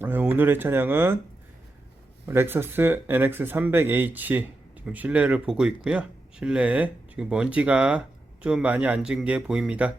네, 오늘의 차량은 렉서스 NX300H 지금 실내를 보고 있고요. 실내에 지금 먼지가 좀 많이 앉은 게 보입니다.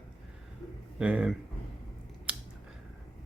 네.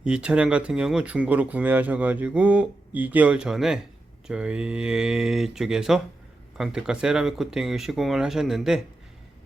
이 차량 같은 경우 중고로 구매하셔가지고 2개월 전에 저희 쪽에서 광택과 세라믹 코팅을 시공을 하셨는데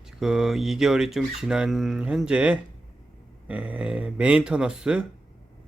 지금 2개월이 좀 지난 현재 에, 메인 터너스 예,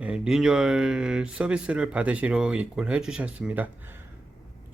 리뉴얼 서비스를 받으시러 입고를 해주셨습니다.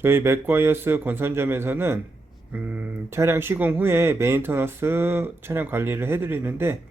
저희 맥과이어스 건선점에서는 음, 차량 시공 후에 메인터너스 차량 관리를 해드리는데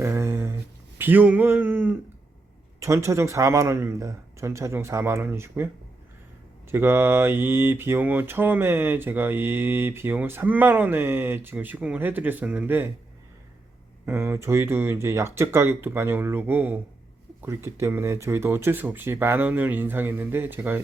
에, 비용은 전차종 4만원입니다. 전차종 4만원이시고요. 제가 이 비용은 처음에 제가 이 비용을 3만원에 지금 시공을 해드렸었는데 어, 저희도 이제 약재 가격도 많이 오르고 그렇기 때문에 저희도 어쩔 수 없이 만 원을 인상했는데 제가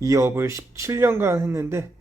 이 업을 17년간 했는데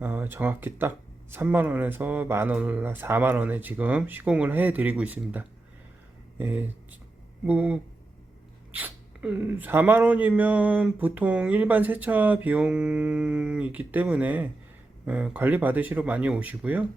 어, 정확히 딱 3만 원에서 만 원이나 4만 원에 지금 시공을 해드리고 있습니다. 예, 뭐 음, 4만 원이면 보통 일반 세차 비용이기 때문에 예, 관리 받으시러 많이 오시고요.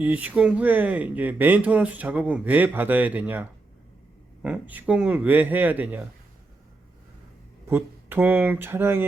예, 이 시공 후에 이제 메인터너스 작업은 왜 받아야 되냐? 어? 시공을 왜 해야 되냐? 보통 차량에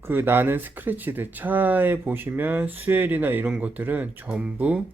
그 나는 스크래치들 차에 보시면 수엘이나 이런 것들은 전부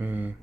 음,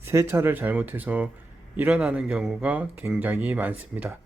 세차를 잘못해서 일어나는 경우가 굉장히 많습니다.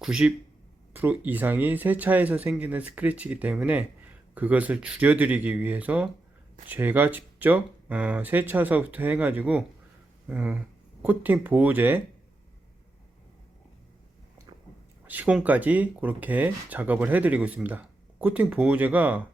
90% 이상이 세차에서 생기는 스크래치이기 때문에 그것을 줄여드리기 위해서 제가 직접 어, 세차서부터 해가지고 어, 코팅 보호제 시공까지 그렇게 작업을 해드리고 있습니다. 코팅 보호제가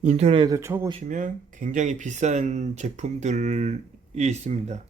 인터넷에서 쳐보시면 굉장히 비싼 제품들이 있습니다.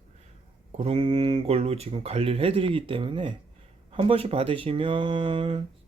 그런 걸로 지금 관리를 해드리기 때문에 한 번씩 받으시면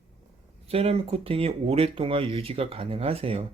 세라믹 코팅이 오랫동안 유지가 가능하세요.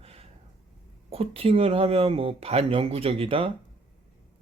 코팅을 하면 뭐 반영구적이다?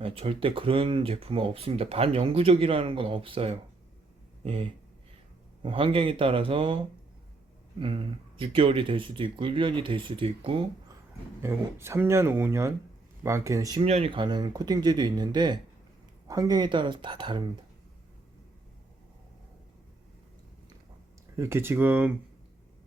아, 절대 그런 제품은 없습니다. 반영구적이라는 건 없어요. 예. 뭐 환경에 따라서 음, 6개월이 될 수도 있고 1년이 될 수도 있고 3년, 5년, 많게는 10년이 가는 코팅제도 있는데 환경에 따라서 다 다릅니다. 이렇게 지금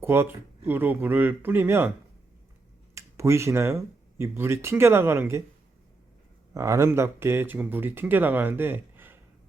고압으로 물을 뿌리면 보이시나요? 이 물이 튕겨 나가는 게 아름답게 지금 물이 튕겨 나가는데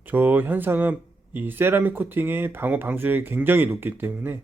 저 현상은 이 세라믹 코팅의 방어 방수력이 굉장히 높기 때문에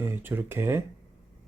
예, 저렇게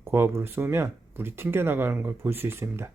고압으로 쏘면 물이 튕겨 나가는 걸 볼 수 있습니다.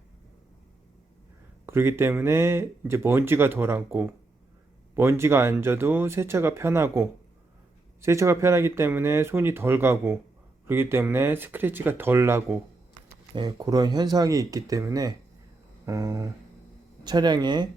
그렇기 때문에 이제 먼지가 덜 앉고 먼지가 앉아도 세차가 편하고 세차가 편하기 때문에 손이 덜 가고 그렇기 때문에 스크래치가 덜 나고 예, 그런 현상이 있기 때문에 어, 차량에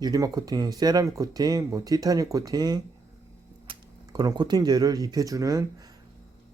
유리막 코팅, 세라믹 코팅, 뭐 티타늄 코팅 그런 코팅제를 입혀주는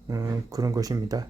어, 그런 것입니다.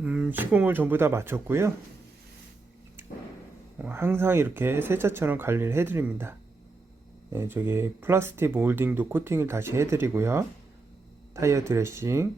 음, 시공을 전부 다 마쳤고요. 어, 항상 이렇게 세차처럼 관리를 해드립니다. 예, 저기 플라스틱 몰딩도 코팅을 다시 해드리고요. 타이어 드레싱,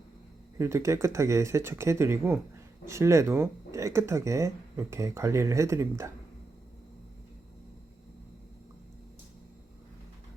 휠도 깨끗하게 세척해드리고 실내도 깨끗하게 이렇게 관리를 해드립니다.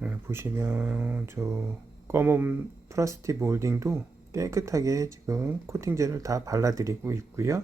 예, 보시면 저 검은 플라스틱 몰딩도 깨끗하게 지금 코팅제를 다 발라드리고 있고요.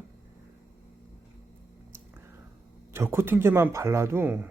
저 코팅제만 발라도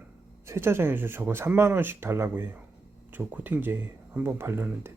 세차장에서 저거 3만원씩 달라고 해요. 저 코팅제 한번 바르는데.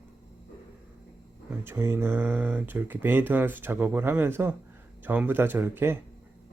어, 저희는 저렇게 메인터너스 작업을 하면서 전부 다 저렇게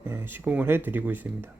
예, 시공을 해 드리고 있습니다.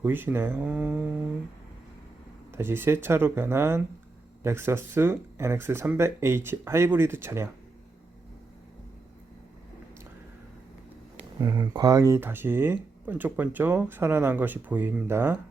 보이시나요? 다시 새 차로 변한 렉서스 NX300H 하이브리드 차량. 음, 광이 다시 번쩍번쩍 살아난 것이 보입니다.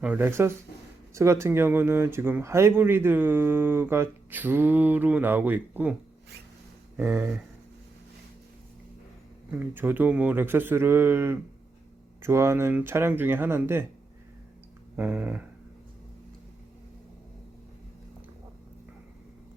어, 렉서스 같은 경우는 지금 하이브리드가 주로 나오고 있고, 예, 음, 저도 뭐 렉서스를 좋아하는 차량 중에 하나인데 어,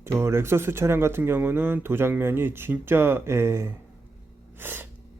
저 렉서스 차량 같은 경우는 도장면이 진짜 예,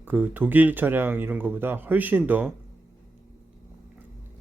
그 독일 차량 이런 거보다 훨씬 더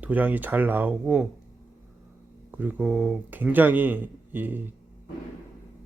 도장이 잘 나오고 그리고 굉장히 이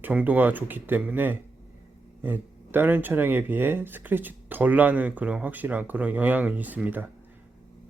경도가 좋기 때문에 예, 다른 차량에 비해 스크래치 덜 나는 그런 확실한 그런 영향은 있습니다.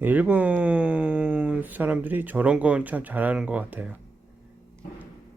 예, 일본 사람들이 저런 건 참 잘하는 것 같아요.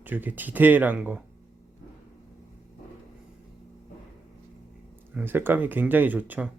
저렇게 디테일한 거. 색감이 굉장히 좋죠.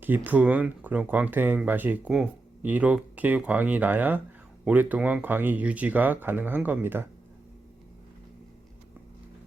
깊은 그런 광택 맛이 있고, 이렇게 광이 나야 오랫동안 광이 유지가 가능한 겁니다.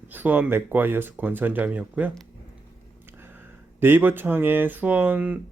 수원 맥과 이어스 권선점이었고요. 네이버 창에 수원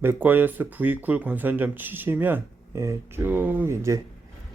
맥과이어스 V쿨 권선점 치시면 예, 쭉 이제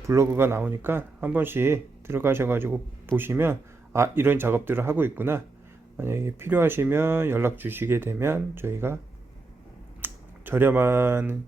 블로그가 나오니까 한 번씩 들어가셔가지고 보시면 아 이런 작업들을 하고 있구나. 만약에 필요하시면 연락 주시게 되면 저희가 저렴한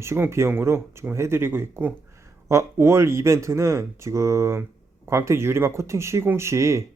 시공 비용으로 지금 해드리고 있고 아, 5월 이벤트는 지금 광택 유리막 코팅 시공 시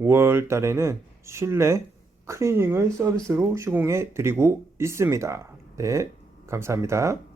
5월 달에는 실내 클리닝을 서비스로 시공해 드리고 있습니다. 네, 감사합니다.